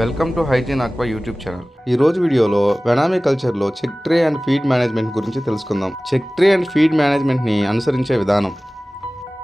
Welcome to hygiene aqua YouTube channel. ఈ రోజు వీడియోలో వెనామీ కల్చర్లో check tray and feed management గురించి తెలుసుకుందాం. చెక్ ట్రే అండ్ ఫీడ్ మేనేజ్మెంట్ని అనుసరించే విధానం.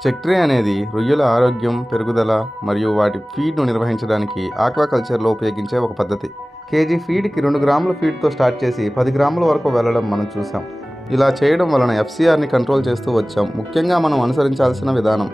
చెక్ ట్రే అనేది రొయ్యల ఆరోగ్యం పెరుగుదల మరియు వాటి ఫీడ్ను నిర్వహించడానికి ఆక్వాకల్చర్లో ఉపయోగించే ఒక పద్ధతి. కేజీ ఫీడ్కి రెండు గ్రాముల ఫీడ్తో స్టార్ట్ చేసి పది గ్రాముల వరకు వెళ్ళడం మనం చూసాం. ఇలా చేయడం వలన ఎఫ్సిఆర్ని కంట్రోల్ చేస్తూ వచ్చాం. ముఖ్యంగా మనం అనుసరించాల్సిన విధానం.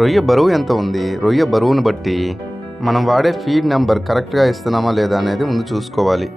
రొయ్య బరువు ఎంత ఉంది? రొయ్య బరువును బట్టి మనం వాడే ఫీడ్ నెంబర్ కరెక్ట్గా ఇస్తున్నామా లేదా అనేది ముందు చూసుకోవాలి.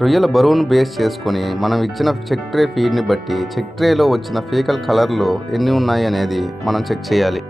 రొయ్యల బరువును బేస్ చేసుకొని మనం ఇచ్చిన చెక్ ట్రే ఫీడ్ని బట్టి చెక్ ట్రేలో వచ్చిన ఫీకల్ కలర్లో ఎన్ని ఉన్నాయి అనేది మనం చెక్ చేయాలి.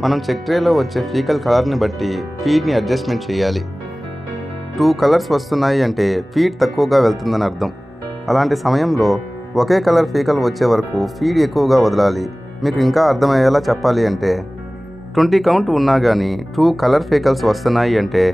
మనం చెక్ ట్రేలో వచ్చే ఫీకల్ కలర్ని బట్టి ఫీడ్ని అడ్జస్ట్మెంట్ చేయాలి. టూ కలర్స్ వస్తున్నాయి అంటే ఫీడ్ తక్కువగా వెళ్తుందని అర్థం. అలాంటి సమయంలో ఒకే కలర్ ఫీకల్ వచ్చే వరకు ఫీడ్ ఎక్కువగా వదలాలి. మీకు ఇంకా అర్థమయ్యేలా చెప్పాలి అంటే ట్వంటీ కౌంట్ ఉన్నా కానీ టూ కలర్ ఫేకల్స్ వస్తున్నాయి అంటే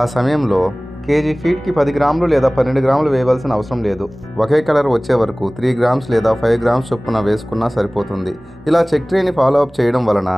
ఆ సమయంలో కేజీ ఫీట్కి పది గ్రాములు లేదా పన్నెండు గ్రాములు వేయవలసిన అవసరం లేదు. ఒకే కలర్ వచ్చే వరకు త్రీ గ్రామ్స్ లేదా ఫైవ్ గ్రామ్స్ చొప్పున వేసుకున్నా సరిపోతుంది. ఇలా చెక్ ట్రీని ఫాలో అప్ చేయడం వలన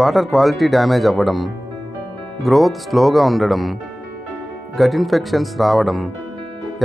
వాటర్ క్వాలిటీ డ్యామేజ్ అవ్వడం గ్రోత్ స్లోగా ఉండడం గట్ ఇన్ఫెక్షన్స్ రావడం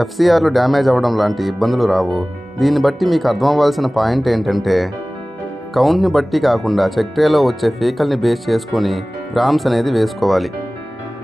ఎఫ్సిఆర్లు డ్యామేజ్ అవ్వడం లాంటి ఇబ్బందులు రావు. దీన్ని బట్టి మీకు అర్థం అవ్వాల్సిన పాయింట్ ఏంటంటే కౌంట్ని బట్టి కాకుండా చక్రేలో వచ్చే ఫీకల్ని బేస్ చేసుకొని గ్రామ్స్ అనేది వేసుకోవాలి.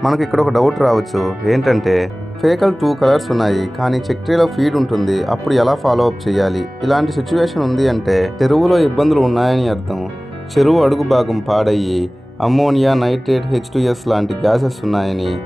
మనకి ఇక్కడ ఒక డౌట్ రావచ్చు. ఏంటంటే ఫేకల్ టూ కలర్స్ ఉన్నాయి కానీ చక్రీలో ఫీడ్ ఉంటుంది అప్పుడు ఎలా ఫాలో అప్ చేయాలి? ఇలాంటి సిచ్యువేషన్ ఉంది అంటే చెరువులో ఇబ్బందులు ఉన్నాయని అర్థం. చెరువు అడుగు భాగం పాడయ్యి అమ్మోనియా నైట్రేట్ హెచ్ ఎస్ లాంటి గ్యాసెస్ ఉన్నాయని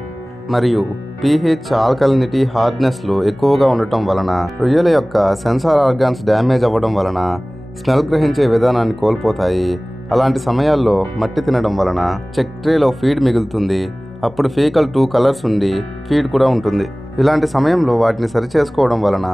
మరియు పీహెచ్ ఆల్కలినిటీ హార్డ్నెస్లు ఎక్కువగా ఉండటం వలన రొయ్యల యొక్క సెన్సార్ ఆర్గాన్స్ డ్యామేజ్ అవ్వడం వలన స్మెల్ గ్రహించే విధానాన్ని కోల్పోతాయి. అలాంటి సమయాల్లో మట్టి తినడం వలన చెక్ ట్రేలో ఫీడ్ మిగులుతుంది. అప్పుడు ఫీకల్ టూ కలర్స్ ఉండి ఫీడ్ కూడా ఉంటుంది. ఇలాంటి సమయంలో వాటిని సరిచేసుకోవడం వలన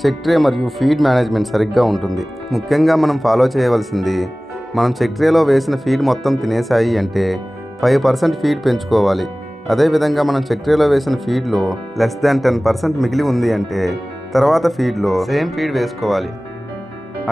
చెక్ ట్రే మరియు ఫీడ్ మేనేజ్మెంట్ సరిగ్గా ఉంటుంది. ముఖ్యంగా మనం ఫాలో చేయవలసింది మనం చెక్ ట్రేలో వేసిన ఫీడ్ మొత్తం తినేసాయి అంటే ఫైవ్ పర్సెంట్ ఫీడ్ పెంచుకోవాలి. అదేవిధంగా మనం చెక్ ట్రేలో వేసిన ఫీడ్లో లెస్ దాన్ టెన్ పర్సెంట్ మిగిలి ఉంది అంటే తర్వాత ఫీడ్లో సేమ్ ఫీడ్ వేసుకోవాలి.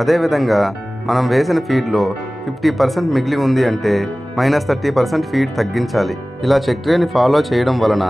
అదేవిధంగా మనం వేసిన ఫీడ్లో ఫిఫ్టీ పర్సెంట్ మిగిలి ఉంది అంటే మైనస్ థర్టీ పర్సెంట్ ఫీడ్ తగ్గించాలి. ఇలా చక్రియని ఫాలో చేయడం వలన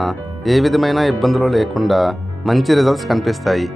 ఏ విధమైన ఇబ్బందులు లేకుండా మంచి రిజల్ట్స్ కనిపిస్తాయి.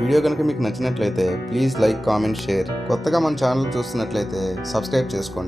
వీడియో కనుక మీకు నచ్చినట్లయితే ప్లీజ్ లైక్ కామెంట్ షేర్ కొత్తగా మన ఛానల్ చూస్తున్నట్లయితే సబ్స్క్రైబ్ చేసుకోండి.